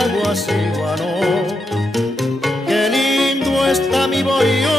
yerbo así Qué lindo está mi bohío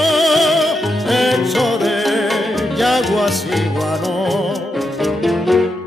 hecho de yaguas y guano,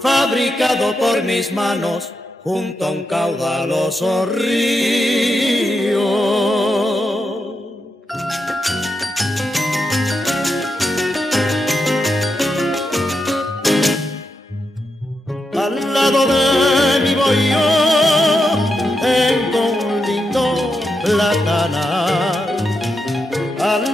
fabricado por mis manos junto a un caudaloso río.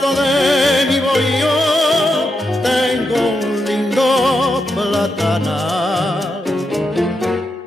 De mi bohío tengo un lindo platanal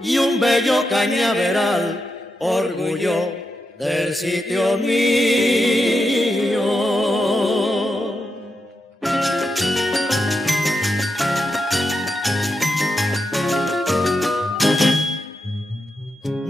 y un bello cañaveral, orgullo del sitio mío.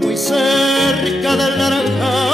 Muy cerca del naranjal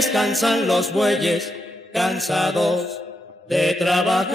descansan los bueyes cansados de trabajar.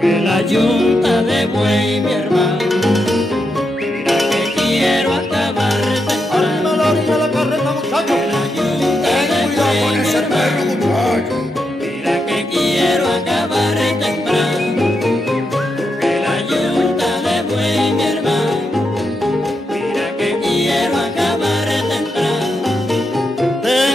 Que la yunta de buey, mi hermano,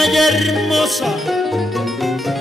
trigueña y hermosa.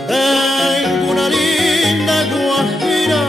Tengo una linda guajira,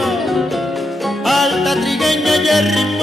alta, trigueña y hermosa.